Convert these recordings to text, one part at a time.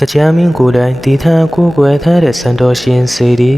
တရားမင်းကိုယ်တိုင်ဒီထံကိုယ်ွယ်ထားတဲ့စံတော်ရှင်စေတီ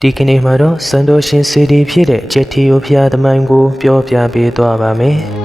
ဒီကနေ့မှာတော့စံတော်ရှင်စေတီဖြစ်တဲ့ချက်တီယိုဖျားသမိုင်းကို ပြောပြပေးသွားပါမယ်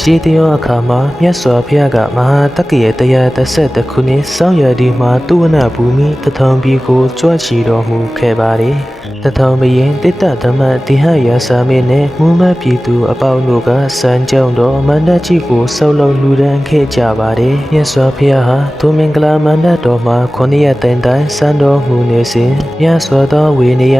ရှိတယောအခါမှာမြတ်စွာဘုရားကမဟာတက္ကရာတရားတစ်ဆက်တစ်ခုနှစ်စောင့်ရည်ဒီမှာတုဝနာဘူမိတထောင်ပြည်ကိုကြွချီတော်မူခဲ့ပါတယ်။တထောင်ဘရင်တိတ္တဓမ္မတိဟရာစာမင်းနဲ့မူမတ်ပြည်သူအပေါင်းတို့ကစံကြောင်းတော်မန္တကြီးကိုဆုပ်လုံးလူဒန်းခဲ့ကြပါတယ်။မြတ်စွာဘုရားဟာသူမင်္ဂလာမန္တတော်မှာခொနည်းတိုင်တိုင်စံတော်မူနေစဉ်မြတ်စွာသောဝေနေယ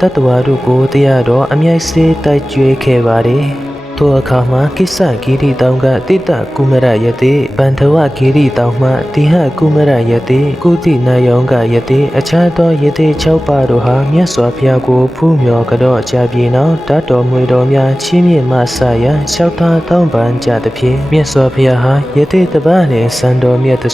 တတ္တဝါတို့ကိုတရားတော်အမြိုက်စေးတိုက်ကြွေးခဲ့ပါတယ်။ ထိုအခါမှာကိစ္စဂီရီတောင်ကတိတကုမရယတိဗန္ထဝဂီရီတောင်မှတိဟကုမရယတိကုတိနာယောကယတိအခြားသောယတိ6ပါးတို့ဟာမြတ်စွာဘုရားကိုဖူးမြော်ကြော့ကြပြေနောက်တတ်တော်မွေတော်များချီးမြှင့်မှဆရာလျှောက်ထားတောင်းပန်ကြသဖြင့်မြတ်စွာဘုရားဟာယတိတပနှင့်စံတော်မြတ်တ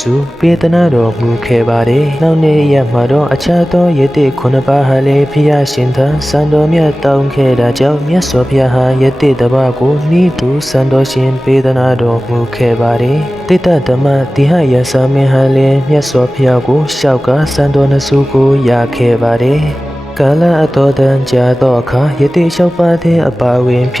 စုပေးသနာတော်မူခဲ့ပါတယ်။နောက်နေ့ရက်မှာတော့အခြားသောယတိခုနှစ်ပါးဟာလည်းဘုရားရှင်သာစံတော်မြတ်တောင်းခဲ့တာကြောင့်မြတ်စွာဘုရားဟာယတိတပကိုနိတုစံတော်ရှင်ပေးသနာတော်မူခဲ့ပါတယ်။တိတ္တဓမ္မတိဟယသမင်းဟာလည်းမြတ်စွာဘုရားကိုရှောက်ကစံတော်နှစုကိုရခဲ့ပါတယ်။ ကာလအတော်တန်ကြာသောအခါယတိလျှောက်ပါတဲ့အပါဝင်ဖြ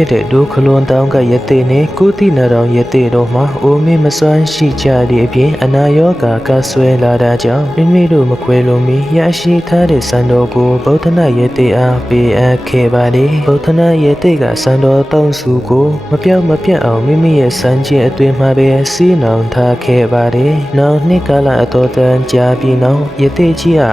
စ်တဲ့ဒုခလွန်တောင်းကယတိနှင့်ကုသနာတော်ယတိတို့မှာအိုမေမစွမ်းရှိကြသည့်အပြင်အနာရောဂါကဆွဲလာတာကြောင့်မိမိတို့မခွဲလို့မီရရှိထားတဲ့စံတော်ကိုဗုဒ္ဓနာယတိအားပေးအပ်ခဲ့ပါလေဗုဒ္ဓနာယတိကစံတော်တောင်းစုကိုမပြောက်မပြတ်အောင်မိမိရဲ့စံကျင်အတွင်မှာပဲစီးနှောင်ထားခဲ့ပါတယ်နောက်နှစ်ကာလအတော်တန်ကြာပြီးနောက်ယတိကြီးဟာ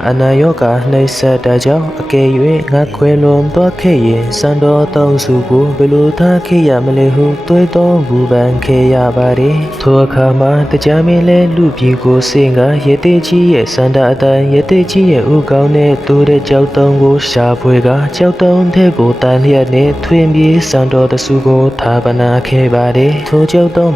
အနာရောဂါနှိပ်စက်တာကြောင့်အကယ်၍ငါခွဲလွန်သွားခဲ့ရင်စံတော်တောင်းစုကိုဘယ်လိုထားခဲ့ရမလဲဟုတွေးတောဘူပန်ခဲ့ရပါတယ်ထိုအခါမှာတရားမင်းလဲလူပြည်ကိုစင်ကယတိကြီးရဲ့စန္ဒအတိုင်းယတိကြီးရဲ့ဥကောင်းနဲ့တူတဲ့ကြောက်တုံးကိုရှာဖွေကကြောက်တုံးထဲကိုတန်လျက်နဲ့ထွင်ပြေးစံတော်တစုကိုထာပနာခဲ့ပါတယ်ထိုကြောက်တုံး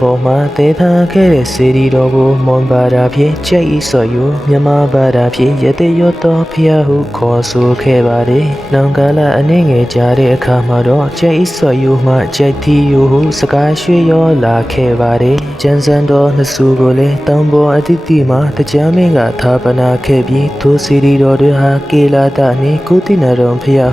ပေါ်မှာတဲထားခဲ့တဲ့စေရီတော်ကိုမွန်ပါတာဖြင့်ကြိတ်ဤဆော်ယူမြမပါတာဖြင့်ယတိရောတော်ဖျားဟုခေါ်ဆိုခဲ့ပါတယ်နောင်ကာလအနှင်းငယ်ကြားတဲ့အခါမှာတော့ကြိတ်ဤဆော်ယူမှကြိတ်တီယူဟုစကားရွှေရောလာခဲ့ပါတယ်ကျန်စံတော်နှစုကိုလည်းတောင်ပေါ်အတိတိမှာတရားမင်းကထာပနာခဲ့ပြီးထိုစီရီတော်တွေဟာကေလာတာနှင့်ကုသနာတော်ဖျား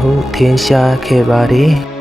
ဟုထင်ရှားခဲ့ပါတယ်